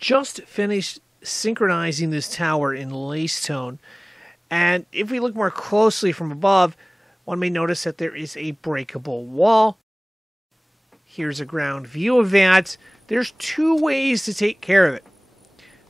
just finished synchronizing this tower in Lacestone. And if we look more closely from above, one may notice that there is a breakable wall. Here's a ground view of that. There's two ways to take care of it.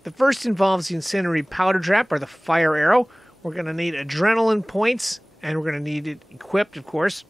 The first involves the incendiary powder trap or the fire arrow. We're going to need adrenaline points, and we're going to need it equipped, of course.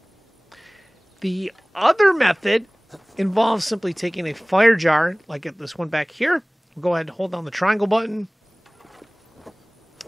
The other method involves simply taking a fire jar, like this one back here. Go ahead and hold down the triangle button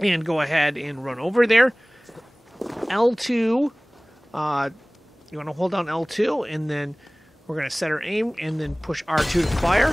and go ahead and run over there. L2, uh, you want to hold down L2 and then we're going to set our aim and then push R2 to fire.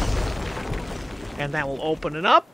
And that will open it up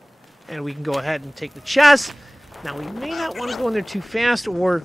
and we can go ahead and take the chest. Now we may not want to go in there too fast or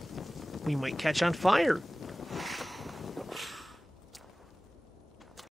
we might catch on fire.